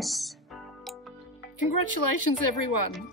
Congratulations. Good luck. All the best. Congratulations, everyone.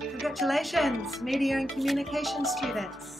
Congratulations, Media and Communication students.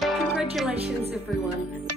Congratulations, everyone.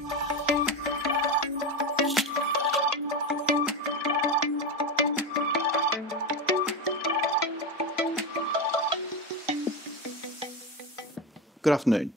Good afternoon.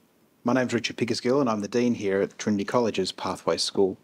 My name is Richard Pickersgill and I'm the Dean here at Trinity College's Pathways School.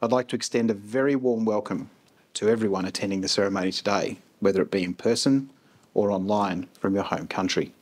I'd like to extend a very warm welcome to everyone attending the ceremony today, whether it be in person or online from your home country.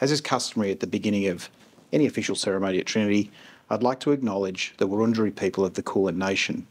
As is customary at the beginning of any official ceremony at Trinity, I'd like to acknowledge the Wurundjeri people of the Kulin Nation,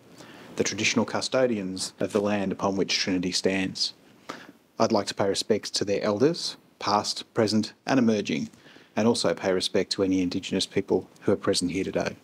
the traditional custodians of the land upon which Trinity stands. I'd like to pay respects to their elders, past, present and emerging, and also pay respect to any Indigenous people who are present here today.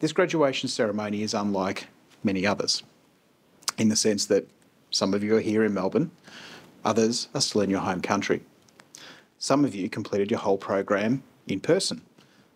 This graduation ceremony is unlike many others, in the sense that some of you are here in Melbourne, others are still in your home country. Some of you completed your whole program in person,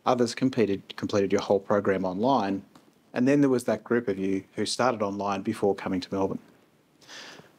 others completed, completed your whole program online, and then there was that group of you who started online before coming to Melbourne.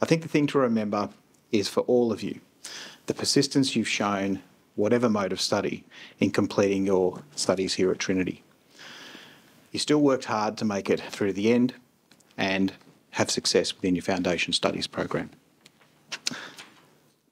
I think the thing to remember is for all of you, the persistence you've shown whatever mode of study, in completing your studies here at Trinity. You still worked hard to make it through to the end and have success within your foundation studies program.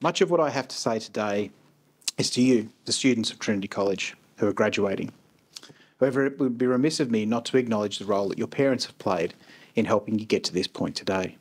Much of what I have to say today is to you, the students of Trinity College who are graduating. However, it would be remiss of me not to acknowledge the role that your parents have played in helping you get to this point today.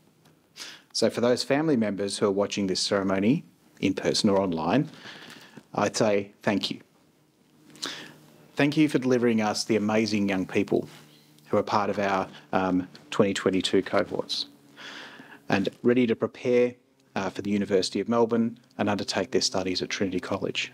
So for those family members who are watching this ceremony in person or online, I'd say thank you. Thank you for delivering us the amazing young people who are part of our um, 2022 cohorts and ready to prepare uh, for the University of Melbourne and undertake their studies at Trinity College.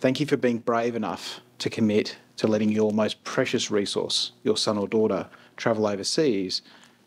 Thank you for being brave enough to commit to letting your most precious resource, your son or daughter, travel overseas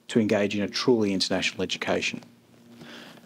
to engage in a truly international education.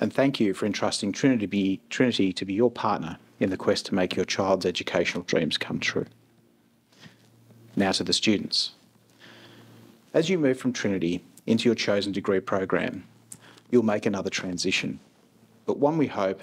And thank you for entrusting Trinity be, Trinity to be your partner in the quest to make your child's educational dreams come true. Now to the students. As you move from Trinity into your chosen degree program, you'll make another transition, but one we hope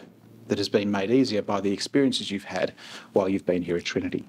that has been made easier by the experiences you've had while you've been here at Trinity.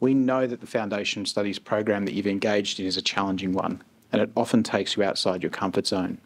We know that the Foundation Studies program that you've engaged in is a challenging one, and it often takes you outside your comfort zone.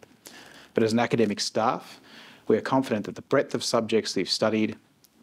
But as an academic staff, we are confident that the breadth of subjects that you've studied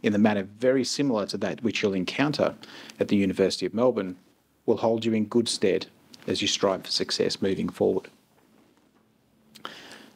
in the manner very similar to that which you'll encounter at the University of Melbourne will hold you in good stead as you strive for success moving forward.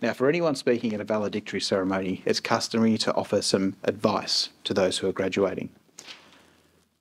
Now, for anyone speaking at a valedictory ceremony, it's customary to offer some advice to those who are graduating.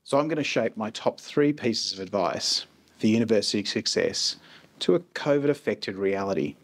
So I'm going to shape my top three pieces of advice for university success to a COVID-affected reality,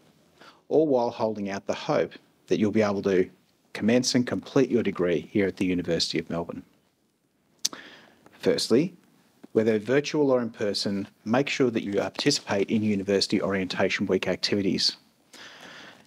all while holding out the hope that you'll be able to commence and complete your degree here at the University of Melbourne. Firstly, whether virtual or in person, make sure that you participate in University Orientation Week activities.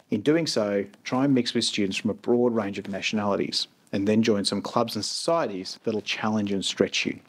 In doing so, try and mix with students from a broad range of nationalities and then join some clubs and societies that'll challenge and stretch you.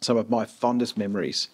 Some of my fondest memories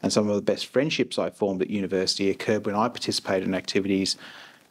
and some of the best friendships I formed at university occurred when I participated in activities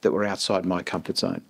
that were outside my comfort zone.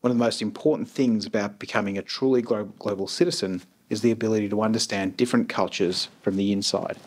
One of the most important things about becoming a truly global citizen is the ability to understand different cultures from the inside.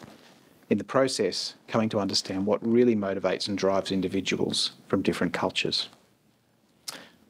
In the process, coming to understand what really motivates and drives individuals from different cultures.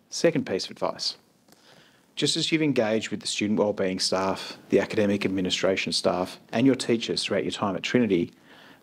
Second piece of advice. Just as you've engaged with the student wellbeing staff, the academic administration staff, and your teachers throughout your time at Trinity,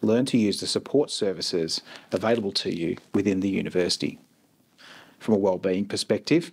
learn to use the support services available to you within the university. From a wellbeing perspective,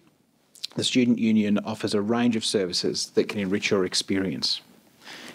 the Student Union offers a range of services that can enrich your experience.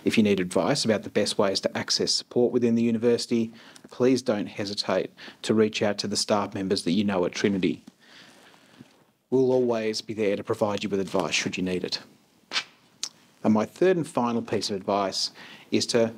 If you need advice about the best ways to access support within the university, please don't hesitate to reach out to the staff members that you know at Trinity. We'll always be there to provide you with advice should you need it. And my third and final piece of advice is to,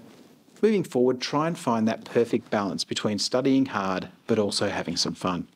moving forward, try and find that perfect balance between studying hard but also having some fun.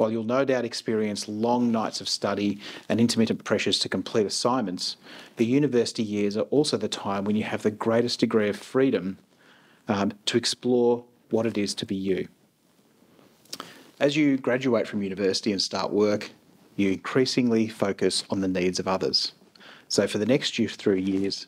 While you'll no doubt experience long nights of study and intermittent pressures to complete assignments, the university years are also the time when you have the greatest degree of freedom um, to explore what it is to be you. As you graduate from university and start work, you increasingly focus on the needs of others. So for the next three years,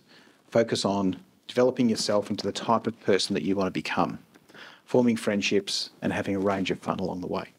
focus on developing yourself into the type of person that you want to become, forming friendships and having a range of fun along the way.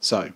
So,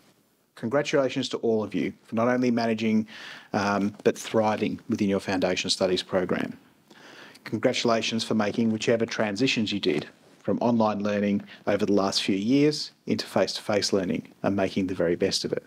congratulations to all of you for not only managing um, but thriving within your foundation studies program. Congratulations for making whichever transitions you did from online learning over the last few years into face to face learning and making the very best of it.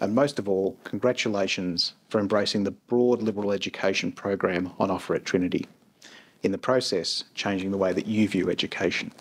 And most of all, congratulations for embracing the broad liberal education program on offer at Trinity. In the process, changing the way that you view education.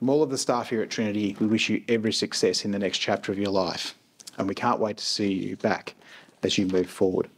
From all of the staff here at Trinity, we wish you every success in the next chapter of your life, and we can't wait to see you back as you move forward.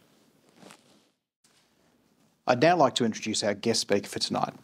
I'd now like to introduce our guest speaker for tonight.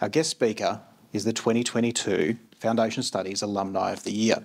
Our guest speaker is the 2022 Foundation Studies Alumni of the Year.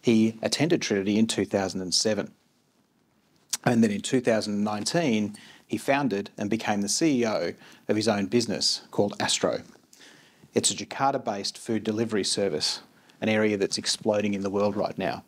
He attended Trinity in 2007. And then in 2019, he founded and became the CEO of his own business called Astro. It's a Jakarta based food delivery service, an area that's exploding in the world right now.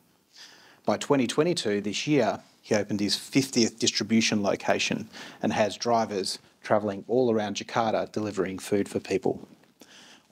By 2022, this year, he opened his 50th distribution location and has drivers travelling all around Jakarta delivering food for people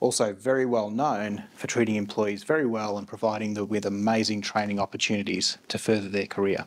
also very well known for treating employees very well and providing them with amazing training opportunities to further their career.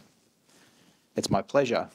It's my pleasure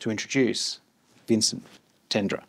to introduce Vincent Tjendra.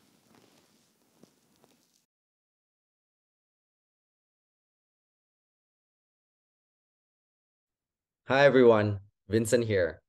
Hi everyone, Vincent here.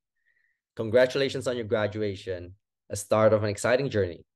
Congratulations on your graduation, a start of an exciting journey.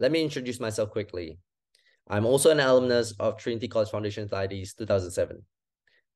Let me introduce myself quickly. I'm also an alumnus of Trinity College Foundation Studies 2007.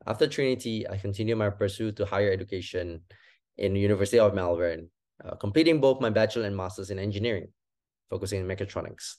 After Trinity, I continued my pursuit to higher education in the University of Melbourne, uh, completing both my bachelor and master's in engineering, focusing on mechatronics.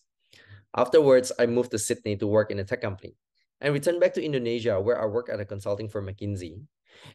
Afterwards, I moved to Sydney to work in a tech company and returned back to Indonesia where I work at a consulting firm McKinsey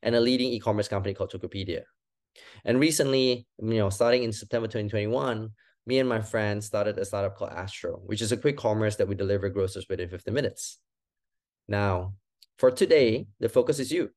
and a leading e-commerce company called Tokopedia. And recently, you know, starting in September 2021, me and my friends started a startup called Astro, which is a quick commerce that we deliver groceries within 50 minutes. Now, for today, the focus is you.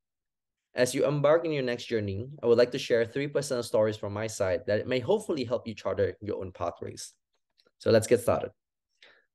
As you embark in your next journey, I would like to share three personal stories from my side that may hopefully help you charter your own pathways. So let's get started.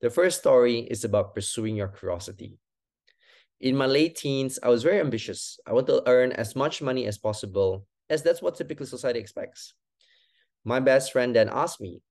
The first story is about pursuing your curiosity. In my late teens, I was very ambitious. I want to earn as much money as possible, as that's what typical society expects. My best friend then asked me,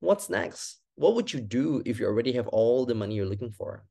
what's next? What would you do if you already have all the money you're looking for?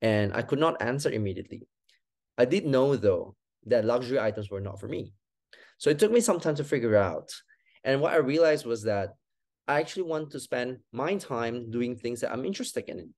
And I could not answer immediately. I did know, though, that luxury items were not for me. So it took me some time to figure out. And what I realized was that I actually want to spend my time doing things that I'm interested in,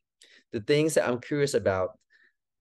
the things that I'm curious about.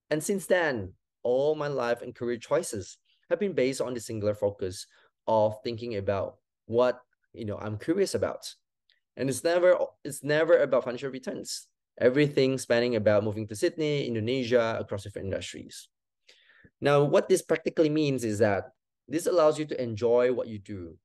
And since then, all my life and career choices have been based on the singular focus of thinking about what you know I'm curious about and it's never it's never about financial returns. Everything spanning about moving to Sydney, Indonesia, across different industries. Now, what this practically means is that this allows you to enjoy what you do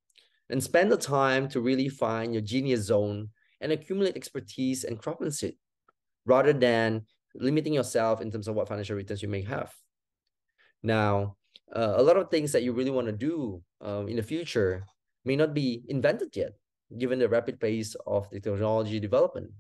and spend the time to really find your genius zone and accumulate expertise and craftsmanship rather than limiting yourself in terms of what financial returns you may have. Now, uh, a lot of things that you really want to do um, in the future may not be invented yet given the rapid pace of the technology development.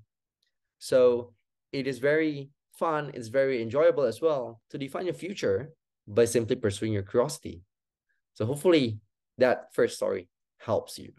So it is very fun, it's very enjoyable as well to define your future by simply pursuing your curiosity. So hopefully that first story helps you.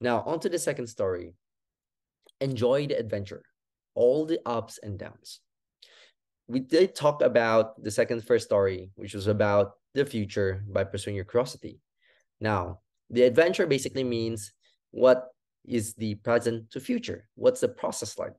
Now, on to the second story. Enjoy the adventure, all the ups and downs. We did talk about the second first story, which was about the future by pursuing your curiosity. Now, the adventure basically means what is the present to future? What's the process like?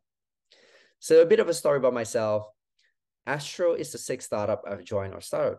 So a bit of a story about myself. Astro is the sixth startup I've joined or started.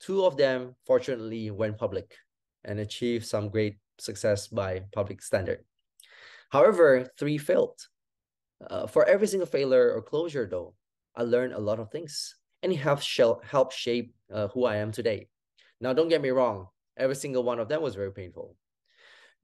Two of them fortunately went public and achieved some great success by public standard. However, three failed. Uh, for every single failure or closure, though, I learned a lot of things and it helped, help shape uh, who I am today. Now, don't get me wrong, every single one of them was very painful.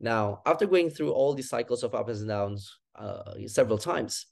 Now, after going through all these cycles of ups and downs uh, several times,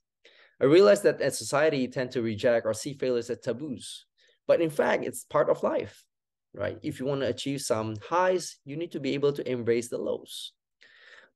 I realized that as society tend to reject or see failures as taboos. But in fact, it's part of life, right? If you want to achieve some highs, you need to be able to embrace the lows.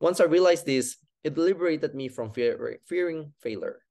Once I realized this, it liberated me from fear, fearing failure.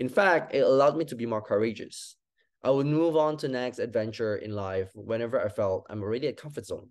In fact, it allowed me to be more courageous. I would move on to next adventure in life whenever I felt I'm already at comfort zone,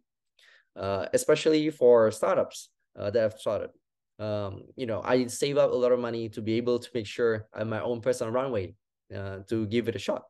uh, especially for startups uh, that I've started. Um, you know, I save up a lot of money to be able to make sure I'm my own personal runway uh, to give it a shot.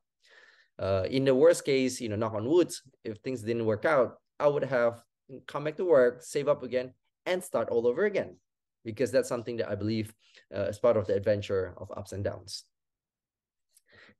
Uh, in the worst case, you know, knock on wood, if things didn't work out, I would have come back to work, save up again, and start all over again, because that's something that I believe uh, is part of the adventure of ups and downs.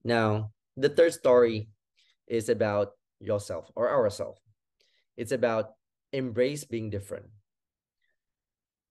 Now, the third story is about yourself or ourselves. It's about embrace being different.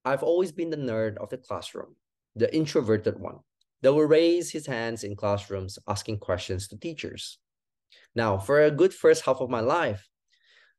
I've always been the nerd of the classroom, the introverted one that will raise his hands in classrooms asking questions to teachers. Now, for a good first half of my life,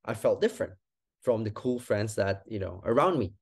I felt different from the cool friends that, you know, around me.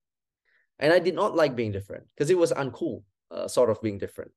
And I did not like being different because it was uncool, uh, sort of being different.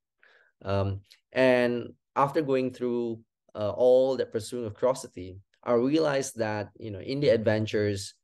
Um, and after going through uh, all that pursuing of curiosity, I realized that, you know, in the adventures,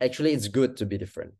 actually it's good to be different.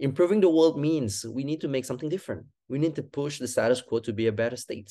Improving the world means we need to make something different. We need to push the status quo to be a better state.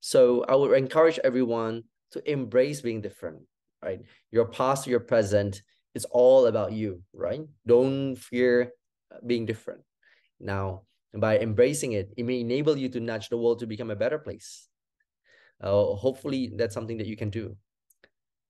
So I would encourage everyone to embrace being different, right? Your past, your present, it's all about you, right? Don't fear being different. Now, by embracing it, it may enable you to nudge the world to become a better place. Uh, hopefully, that's something that you can do.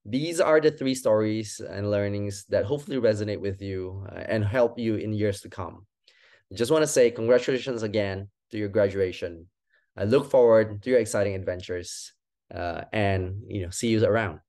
These are the three stories and learnings that hopefully resonate with you uh, and help you in years to come. Just want to say congratulations again to your graduation. I look forward to your exciting adventures uh, and you know see you around.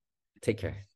Take care.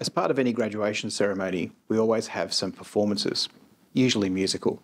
As part of any graduation ceremony, we always have some performances, usually musical.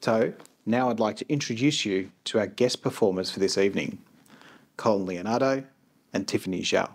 So now I'd like to introduce you to our guest performers for this evening. Colin Leonardo, and Tiffany Zhao.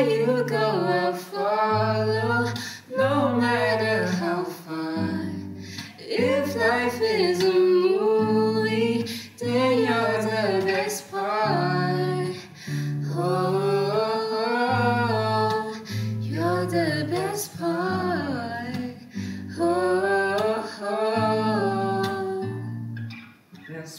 you go, I'll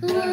what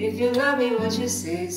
if you love me, won't you say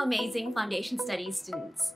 our amazing Foundation Studies students.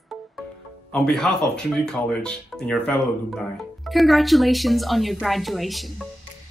On behalf of Trinity College and your fellow alumni, Congratulations on your graduation.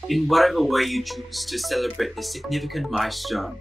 In whatever way you choose to celebrate this significant milestone,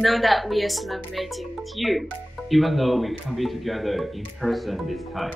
Know that we are celebrating with you. even though we can't be together in person this time.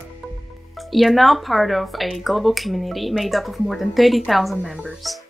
You're now part of a global community made up of more than 30,000 members.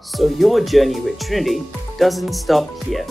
So your journey with Trinity doesn't stop here.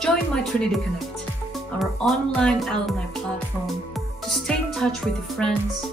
Join My Trinity Connect, our online alumni platform, to stay in touch with your friends,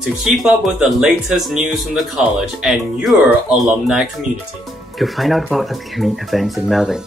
to keep up with the latest news from the college and your alumni community. To find out about upcoming events in Melbourne.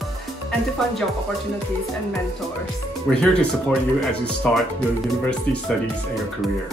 And to find job opportunities and mentors. we're here to support you as you start your university studies and your career.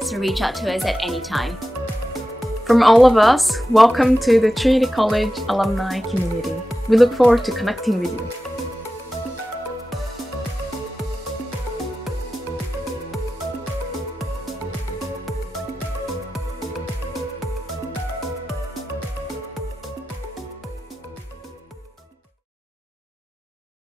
So reach out to us at any time. From all of us, welcome to the Trinity College alumni community. We look forward to connecting with you.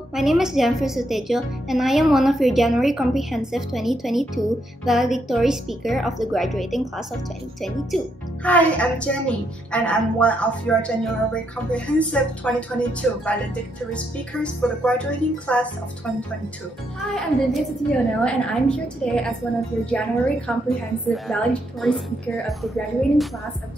Hello, my name is Jennifer Sutejo, and I am one of your January Comprehensive 2022 valedictory speaker of the graduating class of 2022. Hi, I'm Jenny, and I'm one of your January Comprehensive 2022 valedictory speakers for the graduating class of 2022. Hi, I'm Vivian Sutiono, and I'm here today as one of your January Comprehensive valedictory speaker of the graduating class of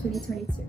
2022.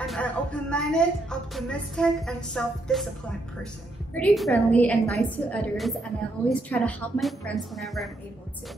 I'm an open-minded, optimistic, and self-disciplined person. Pretty friendly and nice to others, and I always try to help my friends whenever I'm able to.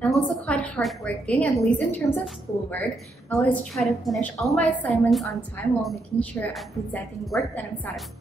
I'm also quite hardworking, at least in terms of schoolwork. I always try to finish all my assignments on time while making sure I'm presenting work that I'm satisfied.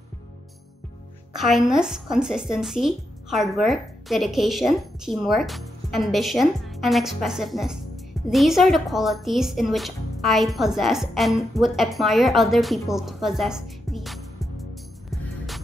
Kindness, consistency, hard work, dedication, teamwork, ambition, and expressiveness. These are the qualities in which I possess and would admire other people to possess these.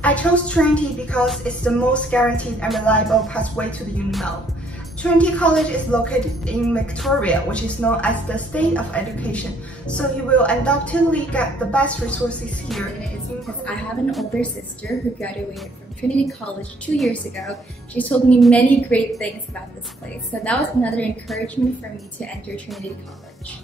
I chose Trinity because it's the most guaranteed and reliable pathway to the UniMel. Trinity College is located in Victoria, which is known as the state of education, so you will undoubtedly get the best resources here. And It is because I have an older sister who graduated from Trinity College two years ago. She told me many great things about this place, so that was another encouragement for me to enter Trinity College.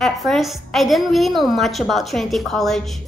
At first, I didn't really know much about Trinity College.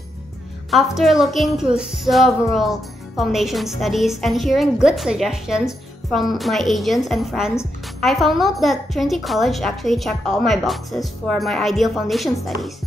After looking through several foundation studies and hearing good suggestions, from my agents and friends, I found out that Trinity College actually checked all my boxes for my ideal foundation studies.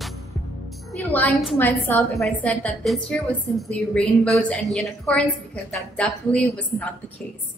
I'd be lying to myself if I said that this year was simply rainbows and unicorns because that definitely was not the case.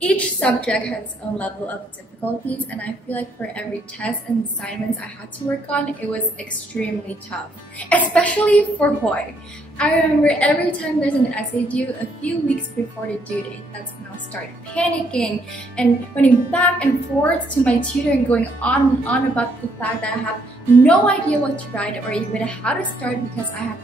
Each subject has its own level of difficulties and I feel like for every test and assignments I had to work on, it was extremely tough, especially for Hoi. I remember every time there's an essay due a few weeks before the due date, that's when I'll start panicking and running back and forwards to my tutor and going on and on about the fact that I have no idea what to write or even how to start because I have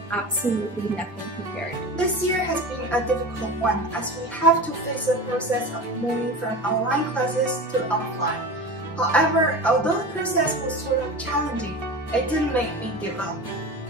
absolutely nothing prepared. This year has been a difficult one as we have to face the process of moving from online classes to offline. However, although the process was sort of challenging, it didn't make me give up.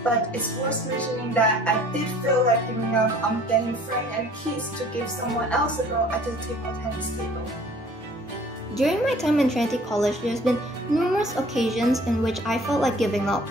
But it's worth mentioning that I did feel like giving up. On getting frame and keys to give someone else a go at the table tennis table. During my time in Trinity College, there's been numerous occasions in which I felt like giving up,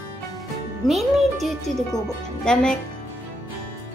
mainly due to the global pandemic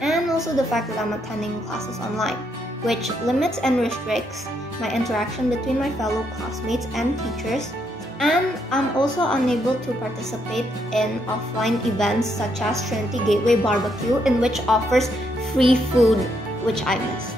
and also the fact that I'm attending classes online, which limits and restricts my interaction between my fellow classmates and teachers and I'm also unable to participate in offline events such as Trinity Gateway Barbecue in which offers free food, which I miss.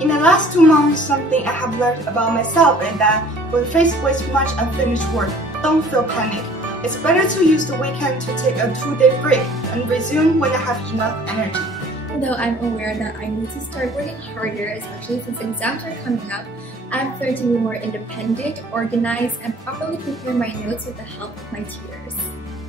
In the last two months, something I have learned about myself is that when faced with much unfinished work, don't feel panic. It's better to use the weekend to take a two-day break and resume when I have enough energy. Although I'm aware that I need to start working harder, especially since exams are coming up, I've learned to be more independent, organized, and properly prepare my notes with the help of my tutors.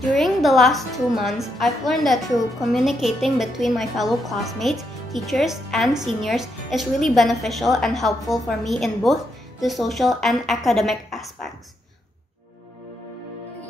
During the last two months, I've learned that through communicating between my fellow classmates, teachers, and seniors is really beneficial and helpful for me in both the social and academic aspects.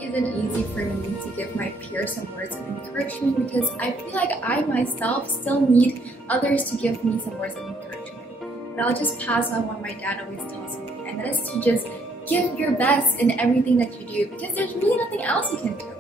Isn't easy for me to give my peers some words of encouragement because I feel like I myself still need others to give me some words of encouragement. But I'll just pass on what my dad always tells me, and that is to just give your best in everything that you do because there's really nothing else you can do.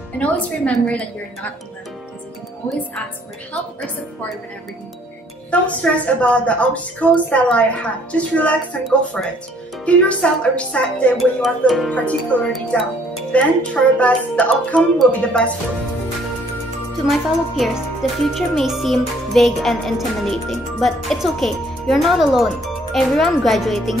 And always remember that you're not alone because you can always ask for help or support whenever you need it. Don't stress about the obstacles that lie ahead. Just relax and go for it. Give yourself a reset day when you are feeling particularly down. Then try your best. The outcome will be the best for you. To my fellow peers, the future may seem vague and intimidating, but it's okay. You're not alone. Everyone graduating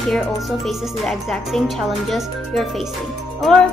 here also faces the exact same challenges you're facing, or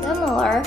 similar.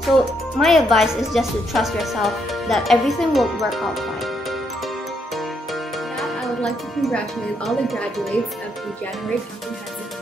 So, my advice is just to trust yourself that everything will work out fine. Now, I would like to congratulate all the graduates of the January Comprehensive Intake 2022.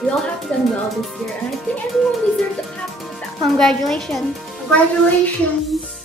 We all have done well this year, and I think everyone deserves a pat on the back. Congratulations! Congratulations!